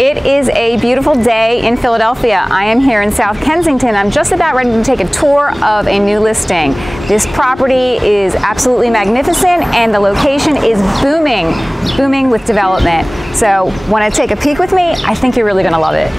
It is a beautiful day in Philadelphia. I am here in South Kensington. I'm just about ready to take a tour of a new listing. This property is absolutely magnificent and the location is booming, booming with development. So want to take a peek with me? I think you're really going to love it.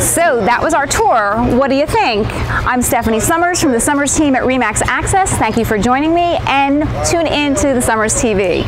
So that was our tour. What do you think? I'm Stephanie Somers from the Somers team at REMAX Access. Thank you for joining me and tune in to the Somers TV.